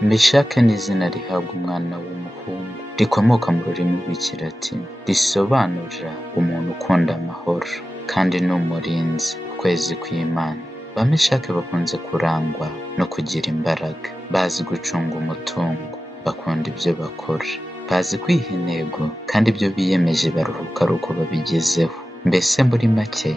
meshake ni izina rihabwa umwana w'umuhungu rikomoka mu rurimi rw'ikilatini. Risobanura umuntu ukunda amahoro kandi ni umurinzi ukwezi kw'imana. Ba meshake bakunze kurangwa no kugira imbaraga. Bazi gucunga umutungo bakunda ibyo bakora. Bazi kwiha intego kandi ibyo biyemeje baruhuka ari uko babigezeho. Mbese muri make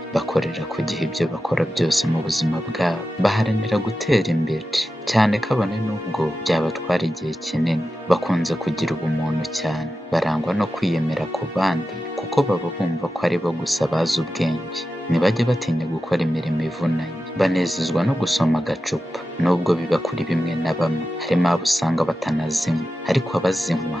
bakorera ku gihe ibyo bakora byose mu buzima bwabo? Baharanira gutera imbere. Cyane kabone n'ubwo byabatwara igihe kinini. Bakunze kugira ubumuntu cyane. Barangwa no kwiyemera ku bandi kuko baba bumva ko ari bo gusa bazi ubwenge. Ntibajye batinya gukora imirimo ivunanye. Banezezwa no gusoma agacupa. Nubwo biba kuri bimwe na bamwe. Harimo abo usanga batanazinywa. Ariko abazinywa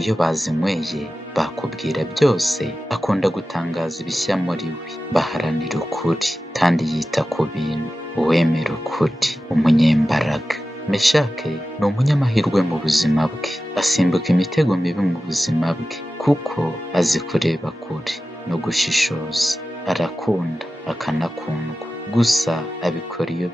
iyo bazinyweye bakubwira byose akunda gutangaza ibishya muri we. Baharanira ukuri kandi yita ku bintu. Uwemera ukuri umunyembaraga. Meshake ni umunyamahirwe mu buzima bwe. Asimbuka imitego mibi mu buzima bwe kuko azi kureba kure no gushishoza. Arakunda akanakundwa. Gusa abikora iyo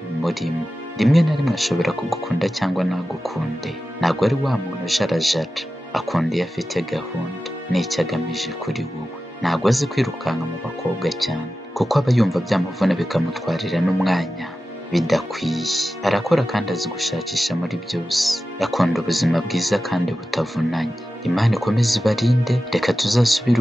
bimurimo. Rimwe na rimwe ashobora kugukunda cyangwa ntagukunde ntabwo ari wa muntu ujarajara. Akunda iyo afite gahunda. N'icyo agamije kuri wowe. Ntabwo azi kwirukanka mu bakobwa cyane kuko aba yumva byamuvuna bikamutwarira n'umwanya bidakwiye. Arakora kandi azi gushakisha muri byose. Akunda ubuzima bwiza kandi butavunanye. Imana ikomeze ibarinde reka tuzasubire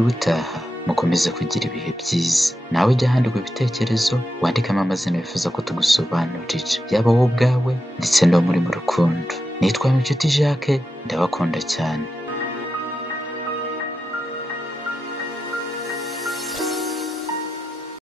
ubutaha mukomeze kugira ibihe byiza. Nawe jya handika ibitekerezo wandikamo amazina wifuza ko tugusobanurira yaba wowe ubwawe ndetse no muri mu rukundo. Nitwa inshuti jacques ndabakunda cyane.